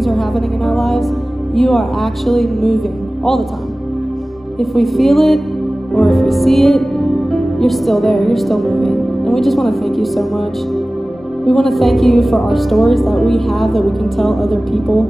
things are happening in our lives. You are actually moving all the time. If we feel it or if we see it, you're still there, you're still moving. And we just want to thank you so much. We want to thank you for our stories that we have that we can tell other people.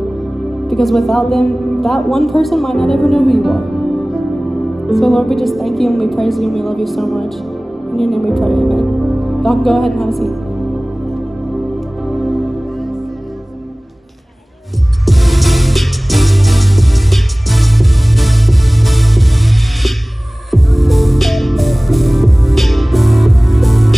Because without them, that one person might not ever know who you are. So, Lord, we just thank you and we praise you and we love you so much. In your name we pray, amen. Y'all go ahead and have a seat.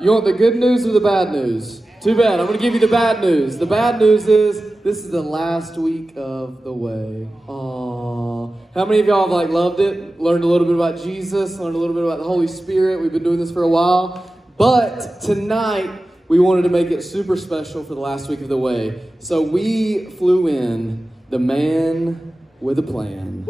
You want the good news or the bad news? Too bad. I'm going to give you the bad news. The bad news is this is the last week of the way. Aww. How many of y'all have like loved it? Learned a little bit about Jesus, learned a little bit about the Holy Spirit. We've been doing this for a while. But tonight we wanted to make it super special for the last week of the way. So we flew in the man with a plan.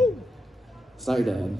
It's not your dad.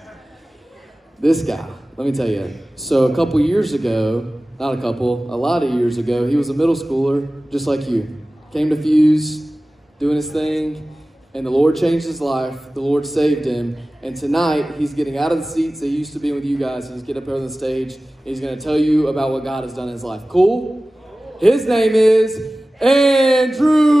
This guy, let me tell you. So, a couple years ago, not a couple, a lot of years ago, he was a middle schooler, just like you. Came to Fuse, doing his thing, and the Lord changed his life. The Lord saved him. And tonight, he's getting out of the seats that he used to be with you guys, he's getting up here on the stage. He's going to tell you about what God has done in his life. Cool? His name is Andrew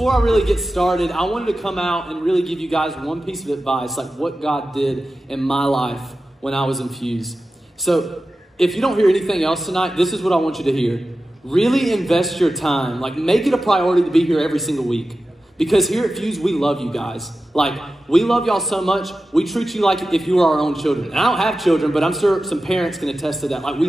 Before I really get started, I wanted to come out and really give you guys one piece of advice, like what God did in my life when I was infused. So, if you don't hear anything else tonight, this is what I want you to hear. Really invest your time. Like, make it a priority to be here every single week. Because here at Fuse, we love you guys. Like, we love y'all so much, we treat you like if you were our own children. And I don't have children, but I'm sure some parents can attest to that. Like, we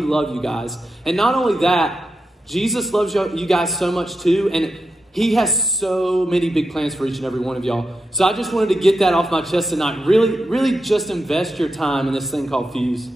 love you guys. And not only that, Jesus loves you you guys so much too, and He has so many big plans for each and every one of y'all. So I just wanted to get that off my chest tonight. Really, really just invest your time in this thing called Fuse.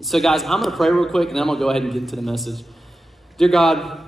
So, guys, I'm going to pray real quick, and I'm going to go ahead and get into the message. Dear God,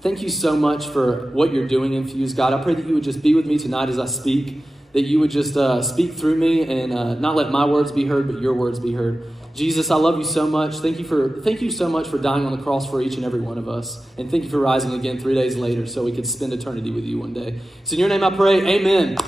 Thank you so much for what you're doing in Fuse, God. I pray that you would just be with me tonight as I speak, that you would just uh, speak through me and uh, not let my words be heard, but your words be heard. Jesus, I love you so much. Thank you for thank you so much for dying on the cross for each and every one of us, and thank you for rising again three days later, so we could spend eternity with you one day. So in your name, I pray, Amen.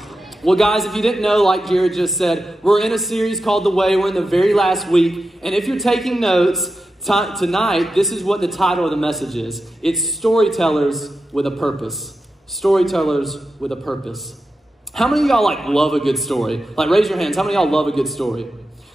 Well, guys, if you didn't know, like Jared just said, we're in a series called The Way. We're in the very last week, and if you're taking notes, Ti- tonight, this is what the title of the message is it's Storytellers with a Purpose. Storytellers with a Purpose. How many of y'all like love a good story? Like, raise your hands. How many of y'all love a good story?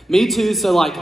Me too. So, like,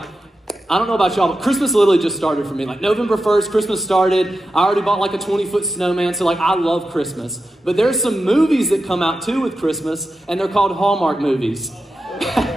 I don't know about y'all, but Christmas literally just started for me. Like, November 1st, Christmas started. I already bought like a 20 foot snowman. So, like, I love Christmas. But there's some movies that come out too with Christmas, and they're called Hallmark movies.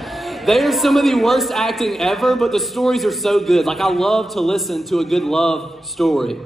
They are some of the worst acting ever, but the stories are so good. Like, I love to listen to a good love story.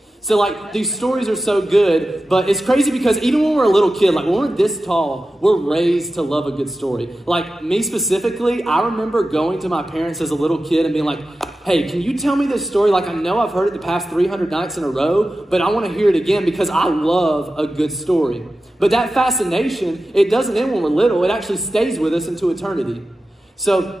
So, like, these stories are so good, but it's crazy because even when we're a little kid, like, when we're this tall, we're raised to love a good story. Like, me specifically, I remember going to my parents as a little kid and being like, hey, can you tell me this story? Like, I know I've heard it the past 300 nights in a row, but I want to hear it again because I love a good story. But that fascination, it doesn't end when we're little, it actually stays with us into eternity. So,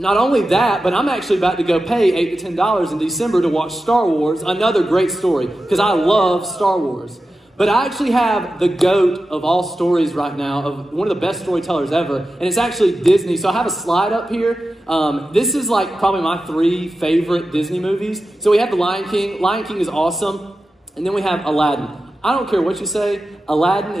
not only that, but I'm actually about to go pay eight to ten dollars in December to watch Star Wars, another great story, because I love Star Wars. But I actually have the goat of all stories right now, of one of the best storytellers ever, and it's actually Disney. So I have a slide up here. Um, this is like probably my three favorite Disney movies. So we have The Lion King. Lion King is awesome. And then we have Aladdin. I don't care what you say, Aladdin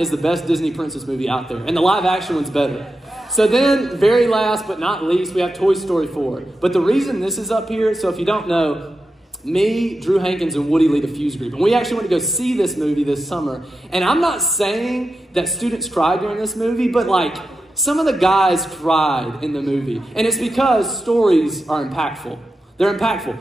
is the best Disney princess movie out there, and the live action one's better. So then, very last but not least, we have Toy Story 4. But the reason this is up here, so if you don't know, me, Drew Hankins, and Woody lead a fuse group. And we actually went to go see this movie this summer. And I'm not saying that students cried during this movie, but like some of the guys cried in the movie. And it's because stories are impactful. They're impactful.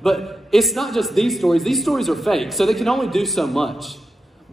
But it's not just these stories, these stories are fake, so they can only do so much.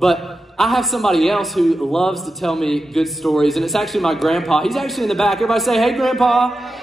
But I have somebody else who loves to tell me good stories, and it's actually my grandpa. He's actually in the back. Everybody say, hey, grandpa.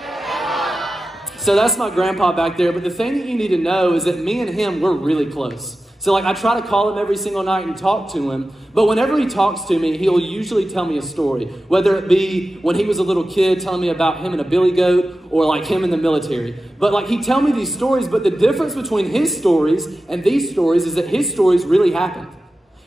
So that's my grandpa back there. But the thing that you need to know is that me and him, we're really close. So, like, I try to call him every single night and talk to him. But whenever he talks to me, he'll usually tell me a story. Whether it be when he was a little kid telling me about him and a billy goat, or like him in the military. But, like, he'd tell me these stories. But the difference between his stories and these stories is that his stories really happened.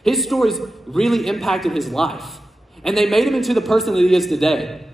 His stories really impacted his life. And they made him into the person that he is today.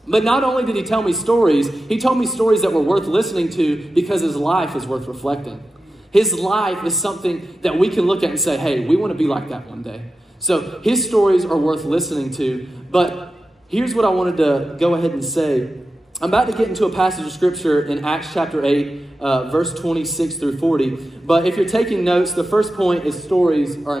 But not only did he tell me stories, he told me stories that were worth listening to because his life is worth reflecting. His life is something that we can look at and say, hey, we want to be like that one day. So his stories are worth listening to. But here's what I wanted to go ahead and say. I'm about to get into a passage of scripture in Acts chapter 8, uh, verse 26 through 40. But if you're taking notes, the first point is stories are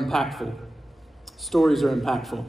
impactful. Stories are impactful.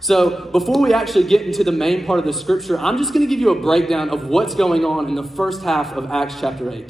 So, before we actually get into the main part of the scripture, I'm just going to give you a breakdown of what's going on in the first half of Acts chapter 8.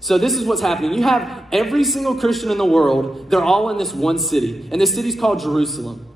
So, this is what's happening. You have every single Christian in the world, they're all in this one city, and this city's called Jerusalem.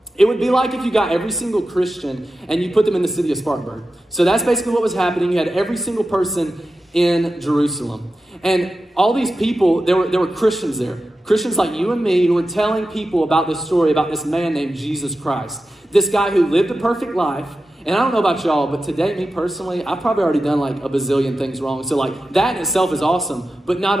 It would be like if you got every single Christian and you put them in the city of Spartanburg. So, that's basically what was happening. You had every single person in Jerusalem. And all these people, there were, there were Christians there. Christians like you and me who were telling people about this story about this man named Jesus Christ. This guy who lived a perfect life. And I don't know about y'all, but today, me personally, I've probably already done like a bazillion things wrong. So, like, that in itself is awesome. But not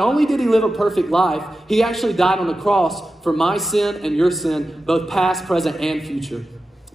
only did he live a perfect life, he actually died on the cross for my sin and your sin, both past, present, and future.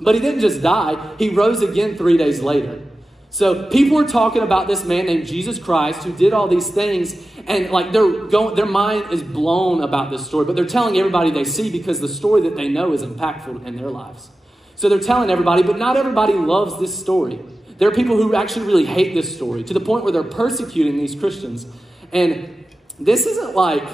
But he didn't just die, he rose again three days later. So people are talking about this man named Jesus Christ who did all these things, and like they're going, their mind is blown about this story, but they're telling everybody they see because the story that they know is impactful in their lives. So they're telling everybody, but not everybody loves this story. There are people who actually really hate this story to the point where they're persecuting these Christians. And this isn't like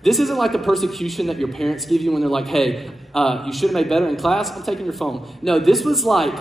this isn't like the persecution that your parents give you when they're like, "Hey, uh, you should have made better in class. I'm taking your phone." No, this was like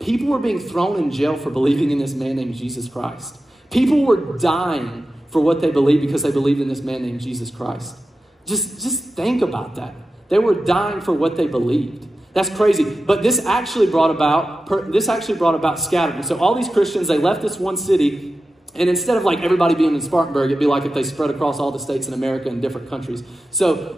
people were being thrown in jail for believing in this man named Jesus Christ. People were dying for what they believed because they believed in this man named Jesus Christ. Just, just think about that. They were dying for what they believed. That's crazy. But this actually brought about this actually brought about scattering. So all these Christians they left this one city, and instead of like everybody being in Spartanburg, it'd be like if they spread across all the states in America and different countries. So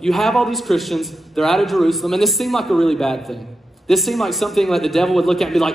you have all these Christians, they're out of Jerusalem, and this seemed like a really bad thing. This seemed like something that the devil would look at and be like,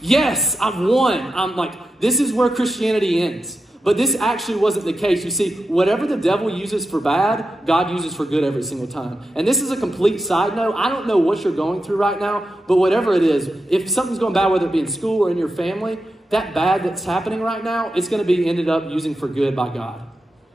"Yes, I've won." I'm like, this is where Christianity ends. But this actually wasn't the case. You see, whatever the devil uses for bad, God uses for good every single time. And this is a complete side note. I don't know what you're going through right now, but whatever it is, if something's going bad, whether it be in school or in your family, that bad that's happening right now, it's going to be ended up using for good by God.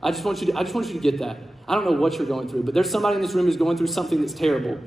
I just want you to, I just want you to get that. I don't know what you're going through, but there's somebody in this room who's going through something that's terrible.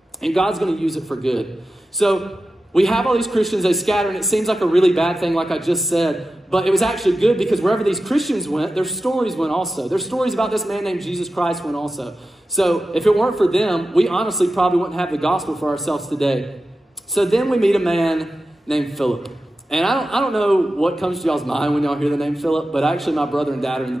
And God's going to use it for good. So we have all these Christians, they scatter, and it seems like a really bad thing, like I just said. But it was actually good because wherever these Christians went, their stories went also. Their stories about this man named Jesus Christ went also. So if it weren't for them, we honestly probably wouldn't have the gospel for ourselves today. So then we meet a man named Philip. And I don't, I don't know what comes to y'all's mind when y'all hear the name Philip, but actually my brother and dad are in the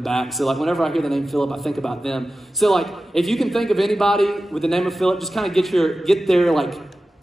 back. So like whenever I hear the name Philip, I think about them. So like if you can think of anybody with the name of Philip, just kind of get your get their like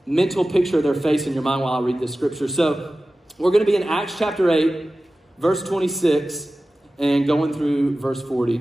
mental picture of their face in your mind while I read this scripture. So we're going to be in Acts chapter 8, verse 26 and going through verse 40.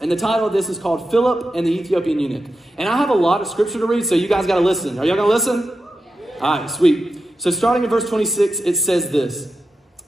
And the title of this is called Philip and the Ethiopian Eunuch. And I have a lot of scripture to read, so you guys got to listen. Are y'all going to listen? All right, sweet. So starting in verse 26, it says this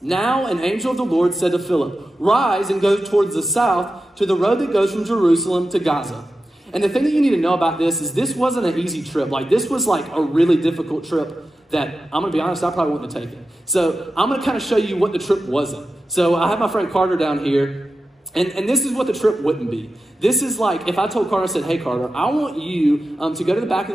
Now an angel of the Lord said to Philip, Rise and go towards the south to the road that goes from Jerusalem to Gaza. And the thing that you need to know about this is this wasn't an easy trip. Like, this was like a really difficult trip that I'm gonna be honest, I probably wouldn't have taken. So I'm gonna kind of show you what the trip wasn't. So I have my friend Carter down here, and, and this is what the trip wouldn't be. This is like if I told Carter, I said, Hey, Carter, I want you um, to go to the back of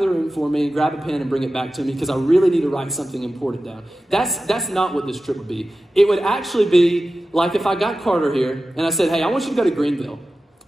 the room for me and grab a pen and bring it back to me because I really need to write something important down. That's, that's not what this trip would be. It would actually be like if I got Carter here and I said, Hey, I want you to go to Greenville.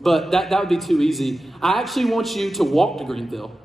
But that, that would be too easy. I actually want you to walk to Greenville.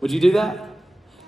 Would you do that?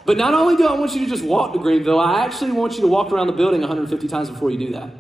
But not only do I want you to just walk to Greenville, I actually want you to walk around the building 150 times before you do that.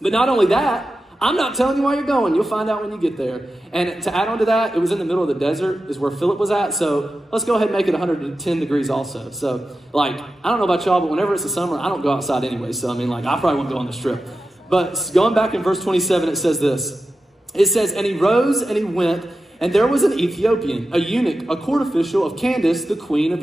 But not only that, I'm not telling you where you're going. You'll find out when you get there. And to add on to that, it was in the middle of the desert, is where Philip was at. So let's go ahead and make it 110 degrees also. So, like, I don't know about y'all, but whenever it's the summer, I don't go outside anyway. So, I mean, like, I probably won't go on this trip. But going back in verse 27, it says this It says, And he rose and he went, and there was an Ethiopian, a eunuch, a court official of Candace, the queen of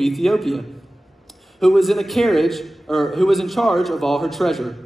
Ethiopia who was in a carriage, or who was in charge of all her treasure.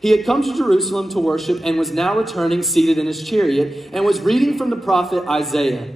He had come to Jerusalem to worship and was now returning seated in his chariot and was reading from the prophet Isaiah.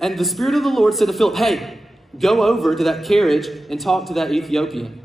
And the Spirit of the Lord said to Philip, Hey, go over to that carriage and talk to that Ethiopian.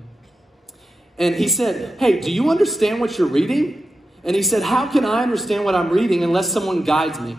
And he said, Hey, do you understand what you're reading? And he said, How can I understand what I'm reading unless someone guides me?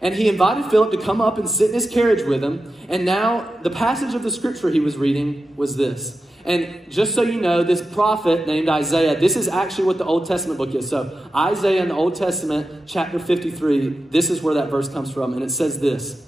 And he invited Philip to come up and sit in his carriage with him. And now the passage of the scripture he was reading was this and just so you know, this prophet named Isaiah, this is actually what the Old Testament book is. So, Isaiah in the Old Testament, chapter 53, this is where that verse comes from. And it says this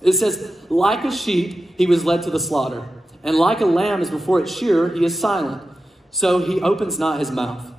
It says, Like a sheep, he was led to the slaughter, and like a lamb is before its shearer, he is silent. So he opens not his mouth.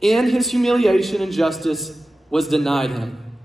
In his humiliation and justice was denied him.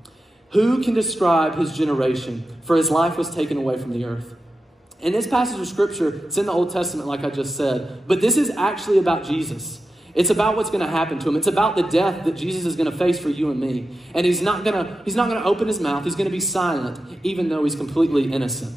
Who can describe his generation? For his life was taken away from the earth. In this passage of scripture, it's in the Old Testament, like I just said, but this is actually about Jesus. It's about what's going to happen to him. It's about the death that Jesus is going to face for you and me. And he's not going to he's not going to open his mouth. He's going to be silent even though he's completely innocent.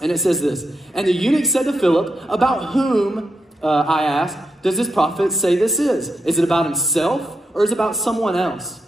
And it says this, and the eunuch said to Philip, "About whom uh, I ask, does this prophet say this is? Is it about himself or is it about someone else?"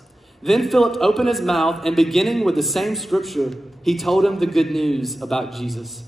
Then Philip opened his mouth and beginning with the same scripture, he told him the good news about Jesus.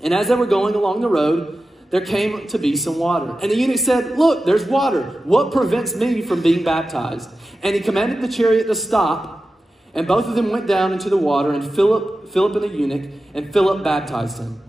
And as they were going along the road, there came to be some water. And the eunuch said, Look, there's water. What prevents me from being baptized? And he commanded the chariot to stop. And both of them went down into the water, and Philip, Philip and the eunuch, and Philip baptized him.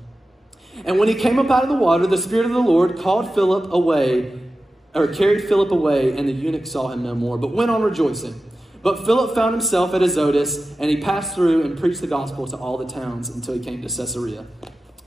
And when he came up out of the water, the Spirit of the Lord called Philip away, or carried Philip away, and the eunuch saw him no more, but went on rejoicing. But Philip found himself at Azotus, and he passed through and preached the gospel to all the towns until he came to Caesarea.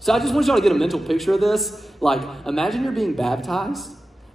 So I just want y'all to get a mental picture of this. Like, imagine you're being baptized,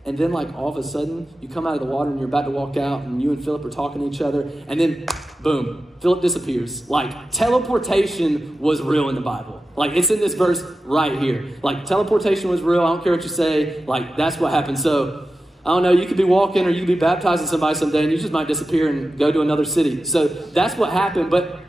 and then, like, all of a sudden, you come out of the water and you're about to walk out, and you and Philip are talking to each other, and then, boom, Philip disappears. Like, teleportation was real in the Bible. Like, it's in this verse right here. Like, teleportation was real. I don't care what you say. Like, that's what happened. So, I don't know, you could be walking or you could be baptizing somebody someday, and you just might disappear and go to another city. So, that's what happened. But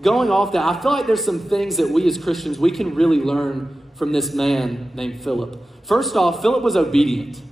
going off that, I feel like there's some things that we as Christians, we can really learn from this man named Philip. First off, Philip was obedient.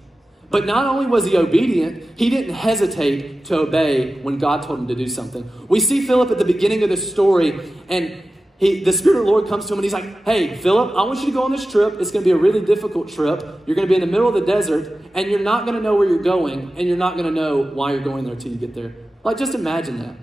But not only was he obedient, he didn't hesitate to obey when God told him to do something. We see Philip at the beginning of the story, and he, the Spirit of the Lord comes to him and he's like, Hey, Philip, I want you to go on this trip. It's going to be a really difficult trip. You're going to be in the middle of the desert, and you're not going to know where you're going, and you're not going to know why you're going there until you get there. Like, just imagine that.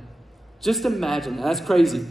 Just imagine that. That's crazy.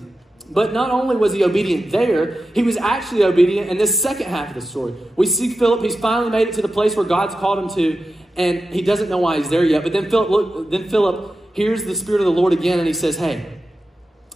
But not only was he obedient there, he was actually obedient in this second half of the story. We see Philip, he's finally made it to the place where God's called him to, and he doesn't know why he's there yet. But then Philip, look, then Philip hears the Spirit of the Lord again, and he says, Hey,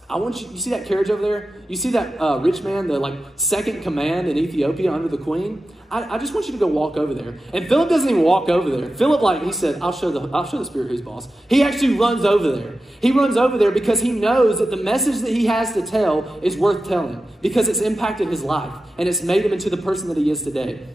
I want you, you see that carriage over there? You see that uh, rich man, the like second command in Ethiopia under the queen? I, I, just want you to go walk over there. And Philip doesn't even walk over there. Philip, like he said, I'll show the I'll show the Spirit who's boss. He actually runs over there. He runs over there because he knows that the message that he has to tell is worth telling because it's impacted his life and it's made him into the person that he is today.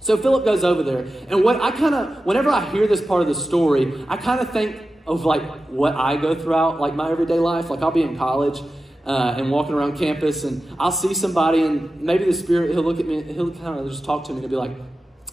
So Philip goes over there, and what I kind of, whenever I hear this part of the story, I kind of think of like what I go throughout, like my everyday life. Like I'll be in college uh, and walking around campus, and I'll see somebody, and maybe the Spirit, he'll look at me, he'll kind of just talk to me, and he'll be like,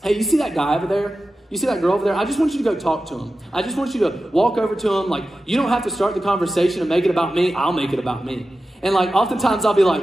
hey, you see that guy over there? You see that girl over there? I just want you to go talk to him. I just want you to walk over to him. Like, you don't have to start the conversation and make it about me. I'll make it about me. And like, oftentimes I'll be like,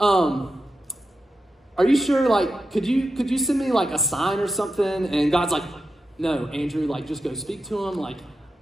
um, are you sure? Like, could you could you send me like a sign or something? And God's like, no, Andrew, like just go speak to him. Like,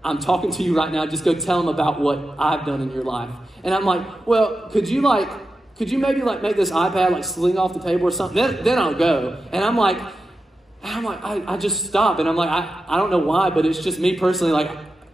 I'm talking to you right now. Just go tell him about what I've done in your life. And I'm like, well, could you like, could you maybe like make this iPad like sling off the table or something? Then, then I'll go. And I'm like, I'm like, I, I just stop. And I'm like, I, I don't know why, but it's just me personally. Like,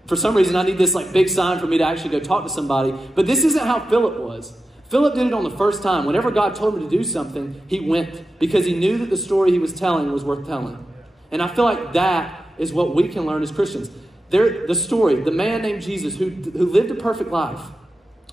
for some reason, I need this like big sign for me to actually go talk to somebody. But this isn't how Philip was. Philip did it on the first time. Whenever God told him to do something, he went because he knew that the story he was telling was worth telling. And I feel like that is what we can learn as Christians. There, the story, the man named Jesus who, who lived a perfect life,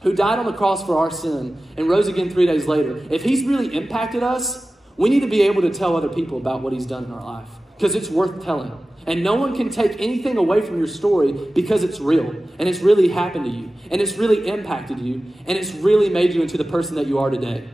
who died on the cross for our sin and rose again three days later, if he's really impacted us, we need to be able to tell other people about what he's done in our life because it's worth telling. And no one can take anything away from your story because it's real and it's really happened to you and it's really impacted you and it's really made you into the person that you are today.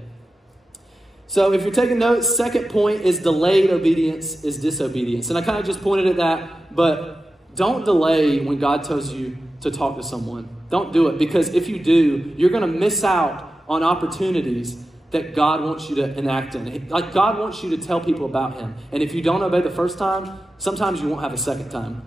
So, if you're taking notes, second point is delayed obedience is disobedience. And I kind of just pointed at that, but don't delay when God tells you to talk to someone. Don't do it because if you do, you're going to miss out on opportunities that God wants you to enact in. Like God wants you to tell people about Him. And if you don't obey the first time, sometimes you won't have a second time.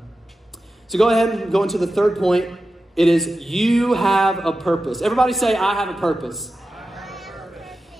So go ahead and go into the third point. It is you have a purpose. Everybody say, I have a purpose.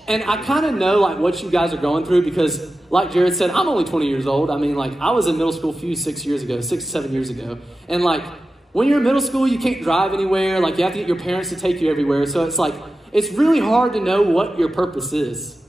And I kind of know like what you guys are going through because, like Jared said, I'm only 20 years old. I mean, like I was in middle school a few six years ago, six seven years ago, and like when you're in middle school, you can't drive anywhere. Like you have to get your parents to take you everywhere. So it's like it's really hard to know what your purpose is.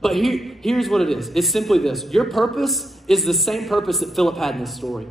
But here, here's what it is. It's simply this: your purpose is the same purpose that Philip had in this story.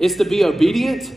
It's to be obedient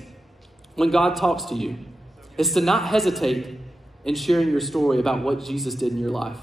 when God talks to you. It's to not hesitate in sharing your story about what Jesus did in your life.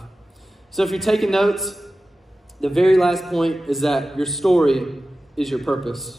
So if you're taking notes, the very last point is that your story is your purpose.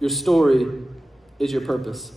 Your story is your purpose.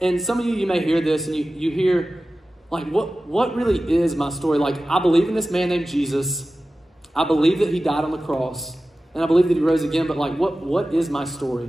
And some of you, you may hear this and you, you hear, like, what, what really is my story? Like, I believe in this man named Jesus. I believe that he died on the cross. And I believe that he rose again. But, like, what, what is my story?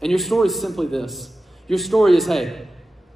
And your story is simply this your story is hey,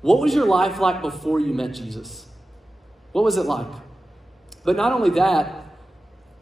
what was your life like before you met Jesus? What was it like? But not only that,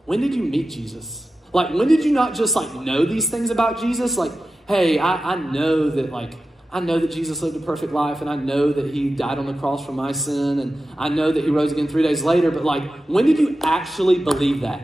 when did you meet Jesus? Like, when did you not just like know these things about Jesus? Like, hey, I, I know that like I know that Jesus lived a perfect life, and I know that he died on the cross for my sin, and I know that he rose again three days later. But like, when did you actually believe that?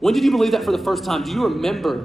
When did you believe that for the first time? Do you remember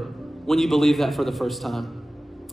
when you believed that for the first time?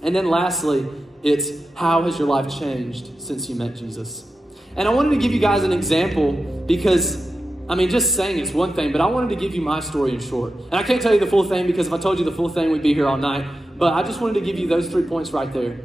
And then lastly, it's how has your life changed since you met Jesus? And I wanted to give you guys an example because I mean, just saying it's one thing, but I wanted to give you my story in short. And I can't tell you the full thing because if I told you the full thing, we'd be here all night. But I just wanted to give you those three points right there.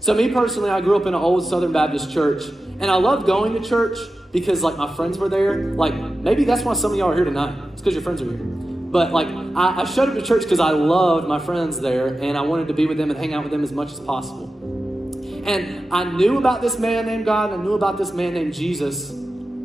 So, me personally, I grew up in an old Southern Baptist church, and I loved going to church because, like, my friends were there. Like, maybe that's why some of y'all are here tonight. It's because your friends are here. But, like, I, I showed up to church because I loved my friends there, and I wanted to be with them and hang out with them as much as possible. And I knew about this man named God, and I knew about this man named Jesus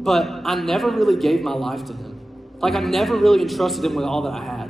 but I never really gave my life to him. Like I never really entrusted him with all that I had.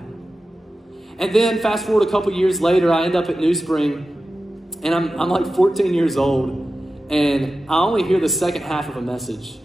And then fast forward a couple years later, I end up at New Spring, and I'm, I'm like 14 years old, and I only hear the second half of a message.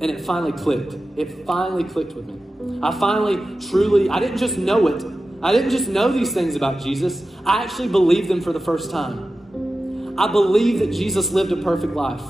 And it finally clicked. It finally clicked with me. I finally, truly, I didn't just know it. I didn't just know these things about Jesus. I actually believed them for the first time. I believe that Jesus lived a perfect life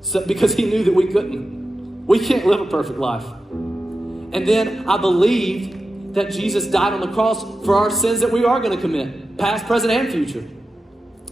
so, because he knew that we couldn't. We can't live a perfect life. And then I believe that Jesus died on the cross for our sins that we are going to commit, past, present, and future.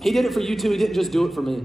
He did it for you too. He didn't just do it for me.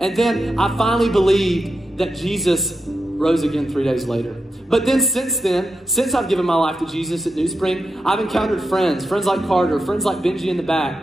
And then I finally believed that Jesus rose again three days later. But then, since then, since I've given my life to Jesus at New Spring, I've encountered friends, friends like Carter, friends like Benji in the back.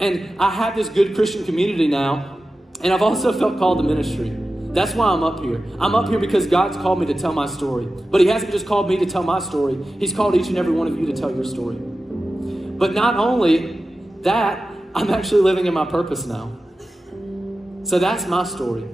And I have this good Christian community now. And I've also felt called to ministry. That's why I'm up here. I'm up here because God's called me to tell my story. But He hasn't just called me to tell my story, He's called each and every one of you to tell your story. But not only that, I'm actually living in my purpose now. So that's my story.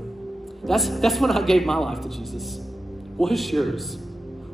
That's, that's when I gave my life to Jesus. What is yours?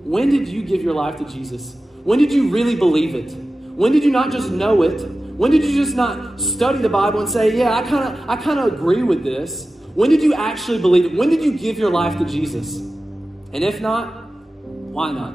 When did you give your life to Jesus? When did you really believe it? When did you not just know it? When did you just not study the Bible and say, "Yeah, I kind of I kind of agree with this." When did you actually believe it? When did you give your life to Jesus? And if not, why not?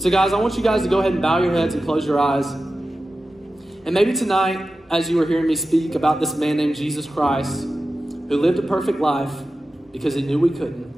So, guys, I want you guys to go ahead and bow your heads and close your eyes. And maybe tonight, as you were hearing me speak about this man named Jesus Christ, who lived a perfect life because he knew we couldn't,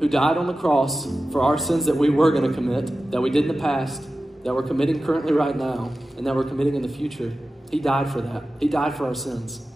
who died on the cross for our sins that we were going to commit, that we did in the past, that we're committing currently right now, and that we're committing in the future. He died for that. He died for our sins.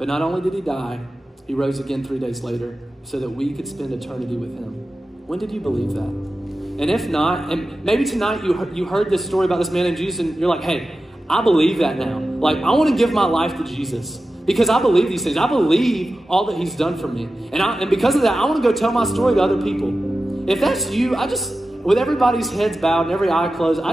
But not only did he die, he rose again three days later so that we could spend eternity with him. When did you believe that? And if not, and maybe tonight you, you heard this story about this man named Jesus and you're like, hey, I believe that now. Like, I want to give my life to Jesus because I believe these things. I believe all that he's done for me. And, I, and because of that, I want to go tell my story to other people. If that's you, I just, with everybody's heads bowed and every eye closed, I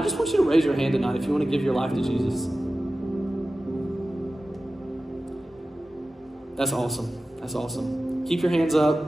just want you to raise your hand tonight if you want to give your life to Jesus. That's awesome. That's awesome. Keep your hands up.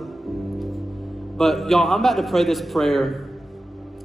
But y'all, I'm about to pray this prayer.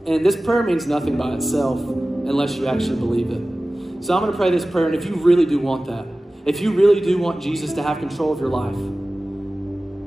And this prayer means nothing by itself unless you actually believe it. So I'm going to pray this prayer. And if you really do want that, if you really do want Jesus to have control of your life,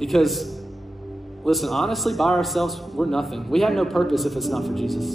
because listen, honestly, by ourselves, we're nothing. We have no purpose if it's not for Jesus.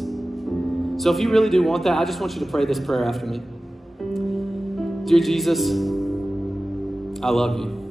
So if you really do want that, I just want you to pray this prayer after me. Dear Jesus, I love you.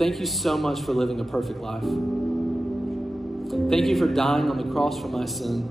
Thank you so much for living a perfect life. Thank you for dying on the cross for my sin.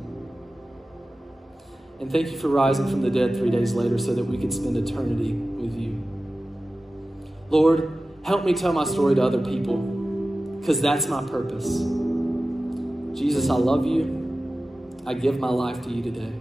And thank you for rising from the dead three days later so that we could spend eternity with you. Lord, help me tell my story to other people because that's my purpose. Jesus, I love you. I give my life to you today.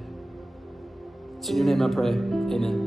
It's in your name I pray. Amen.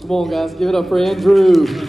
Come on, guys, give it up for Andrew.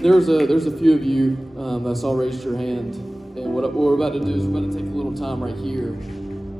There's a there's a few of you um, that saw raised your hand, and what, what we're about to do is we're about to take a little time right here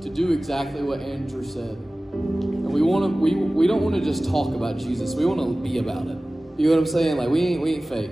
to do exactly what Andrew said, and we want to we we don't want to just talk about Jesus, we want to be about it. You know what I'm saying? Like we ain't we ain't fake.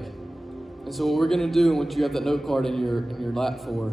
And so what we're gonna do, and what you have that note card in your in your lap for,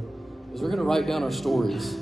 is we're gonna write down our stories.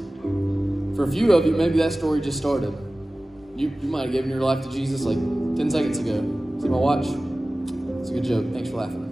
For a few of you, maybe that story just started. You, you might have given your life to Jesus like 10 seconds ago. See my watch? It's a good joke. Thanks for laughing.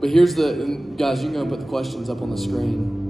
But here's the, guys, you can go put the questions up on the screen.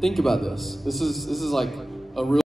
Think about this. This is, this is like a real